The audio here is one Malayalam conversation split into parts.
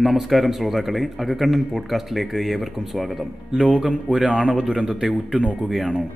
നമസ്കാരം ശ്രോതാക്കളെ അകക്കണ്ണൻ പോഡ്കാസ്റ്റിലേക്ക് ഏവർക്കും സ്വാഗതം. ലോകം ഒരു ആണവ ദുരന്തത്തെ ഉറ്റുനോക്കുകയാണോ?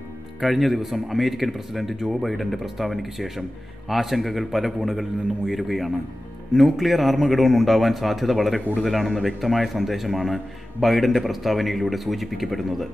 കഴിഞ്ഞ ദിവസം അമേരിക്കൻ പ്രസിഡന്റ് ജോ ബൈഡന്റെ പ്രസ്താവനയ്ക്ക് ശേഷം ആശങ്കകൾ പല കോണുകളിൽ നിന്നും ഉയരുകയാണ്. ന്യൂക്ലിയർ ആർമഗഡോൺ ഉണ്ടാവാൻ സാധ്യത വളരെ കൂടുതലാണെന്ന വ്യക്തമായ സന്ദേശമാണ് ബൈഡന്റെ പ്രസ്താവനയിലൂടെ സൂചിപ്പിക്കപ്പെടുന്നത്.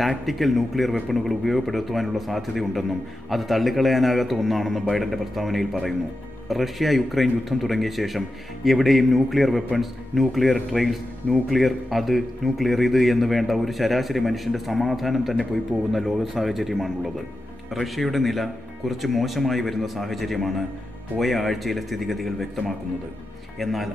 ടാക്ടിക്കൽ ന്യൂക്ലിയർ വെപ്പണുകൾ ഉപയോഗപ്പെടുത്തുവാനുള്ള സാധ്യതയുണ്ടെന്നും അത് തള്ളിക്കളയാനാകാത്ത ഒന്നാണെന്നും ബൈഡന്റെ പ്രസ്താവനയിൽ പറയുന്നു. റഷ്യ യുക്രൈൻ യുദ്ധം തുടങ്ങിയ ശേഷം എവിടെയും nuclear weapons nuclear trails nuclear അത് ന്യൂക്ലിയർ ഇത് എന്ന് വേണ്ട ഒരു ശരാശരി മനുഷ്യന്റെ സമാധാനം തന്നെ പോയി പോകുന്ന ലോക സാഹചര്യമാണുള്ളത്. റഷ്യയുടെ നില കുറച്ച് മോശമായി വരുന്ന സാഹചര്യമാണ് പോയ ആഴ്ചയിലെ സ്ഥിതിഗതികൾ വ്യക്തമാക്കുന്നത്. എന്നാൽ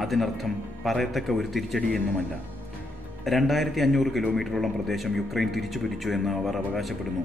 അതിനർത്ഥം പറയത്തക്ക ഒരു തിരിച്ചടി എന്നുമല്ല. രണ്ടായിരത്തി അഞ്ഞൂറ് കിലോമീറ്ററോളം പ്രദേശം യുക്രൈൻ തിരിച്ചു പിടിച്ചു എന്ന് അവർ അവകാശപ്പെടുന്നു.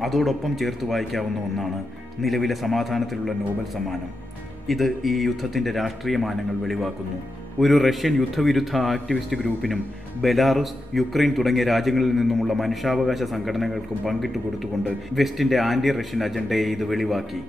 അതോടൊപ്പം ചേർത്ത് വായിക്കാവുന്ന ഒന്നാണ് നിലവിലെ സമാധാനത്തിലുള്ള നോബൽ സമ്മാനം. ഇത് ഈ യുദ്ധത്തിന്റെ രാഷ്ട്രീയ മാനങ്ങൾ വെളിവാക്കുന്നു. ഒരു റഷ്യൻ യുദ്ധവിരുദ്ധ ആക്ടിവിസ്റ്റ് ഗ്രൂപ്പിനും ബെലാറസ് യുക്രൈൻ തുടങ്ങിയ രാജ്യങ്ങളിൽ നിന്നുമുള്ള മനുഷ്യാവകാശ സംഘടനകൾക്കും പങ്കിട്ടു കൊടുത്തുകൊണ്ട് വെസ്റ്റിന്റെ ആന്റി റഷ്യൻ അജണ്ടയെ ഇത് വെളിവാക്കി.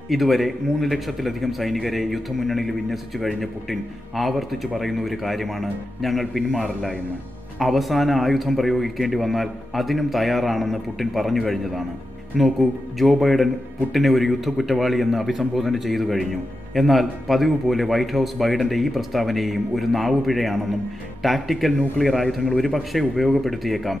ഇതുവരെ മൂന്ന് ലക്ഷത്തിലധികം സൈനികരെ യുദ്ധമുന്നണിയിൽ വിന്യസിച്ചു കഴിഞ്ഞ പുടിൻ ആവർത്തിച്ചു പറയുന്ന ഒരു കാര്യമാണ് ഞങ്ങൾ പിന്മാറില്ല എന്ന്. അവസാന ആയുധം പ്രയോഗിക്കേണ്ടി വന്നാൽ അതിനും തയ്യാറാണെന്ന് പുടിൻ പറഞ്ഞു കഴിഞ്ഞതാണ്. നോക്കൂ ജോ ബൈഡൻ പുട്ടിനെ ഒരു യുദ്ധ കുറ്റവാളി എന്ന് അഭിസംബോധന ചെയ്തു കഴിഞ്ഞു. എന്നാൽ പതിവ് പോലെ വൈറ്റ് ഹൗസ് ബൈഡന്റെ ഈ പ്രസ്താവനയെയും ഒരു നാവുപിഴയാണെന്നും ടാക്ടിക്കൽ ന്യൂക്ലിയർ ആയുധങ്ങൾ ഒരുപക്ഷെ ഉപയോഗപ്പെടുത്തിയേക്കാം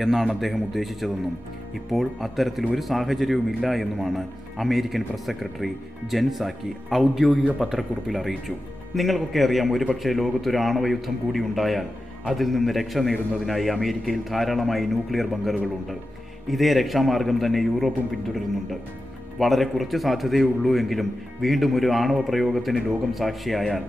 എന്നാണ് അദ്ദേഹം ഉദ്ദേശിച്ചതെന്നും ഇപ്പോൾ അത്തരത്തിൽ ഒരു സാഹചര്യവുമില്ല എന്നുമാണ് അമേരിക്കൻ പ്രസ് സെക്രട്ടറി ജെൻസാക്കി ഔദ്യോഗിക പത്രക്കുറിപ്പിൽ അറിയിച്ചു. നിങ്ങൾക്കൊക്കെ അറിയാം ഒരുപക്ഷെ ലോകത്തൊരു ആണവ യുദ്ധം കൂടി ഉണ്ടായാൽ അതിൽ നിന്ന് രക്ഷ നേടുന്നതിനായി അമേരിക്കയിൽ ധാരാളമായി ന്യൂക്ലിയർ ബങ്കറുകളുണ്ട്. ഇതേ രക്ഷാമാർഗം തന്നെ യൂറോപ്പും പിന്തുടരുന്നുണ്ട്. വളരെ കുറച്ച് സാധ്യതയേ ഉള്ളൂ എങ്കിലും വീണ്ടും ഒരു ആണവ പ്രയോഗത്തിന് ലോകം സാക്ഷിയായാൽ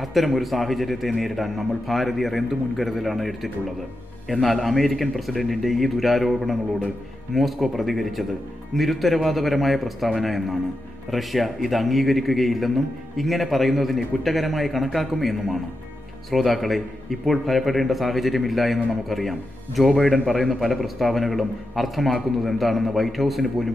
അത്തരം ഒരു സാഹചര്യത്തെ നേരിടാൻ നമ്മൾ ഭാരതീയർ എന്തു മുൻകരുതലാണ് എടുത്തിട്ടുള്ളത്? എന്നാൽ അമേരിക്കൻ പ്രസിഡന്റിന്റെ ഈ ദുരാരോപണങ്ങളോട് മോസ്കോ പ്രതികരിച്ചത് നിരുത്തരവാദപരമായ പ്രസ്താവന എന്നാണ്. റഷ്യ ഇത് അംഗീകരിക്കുകയില്ലെന്നും ഇങ്ങനെ പറയുന്നതിനെ കുറ്റകരമായി കണക്കാക്കും എന്നുമാണ്. ശ്രോതാക്കളെ ഇപ്പോൾ ഭയപ്പെടേണ്ട സാഹചര്യമില്ല എന്ന് നമുക്കറിയാം. ജോ ബൈഡൻ പറയുന്ന പല പ്രസ്താവനകളും അർത്ഥമാക്കുന്നത് എന്താണെന്ന് വൈറ്റ് ഹൗസിന് പോലും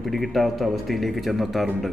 പിടികിട്ടാത്ത അവസ്ഥയിലേക്ക് ചെന്നെത്താറുണ്ട്.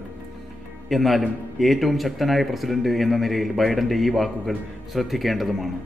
എന്നാലും ഏറ്റവും ശക്തനായ പ്രസിഡന്റ് എന്ന നിലയിൽ ബൈഡന്റെ ഈ വാക്കുകൾ ശ്രദ്ധിക്കേണ്ടതുമാണ്.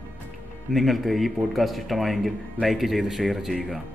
നിങ്ങൾക്ക് ഈ പോഡ്കാസ്റ്റ് ഇഷ്ടമായെങ്കിൽ ലൈക്ക് ചെയ്ത് ഷെയർ ചെയ്യുക.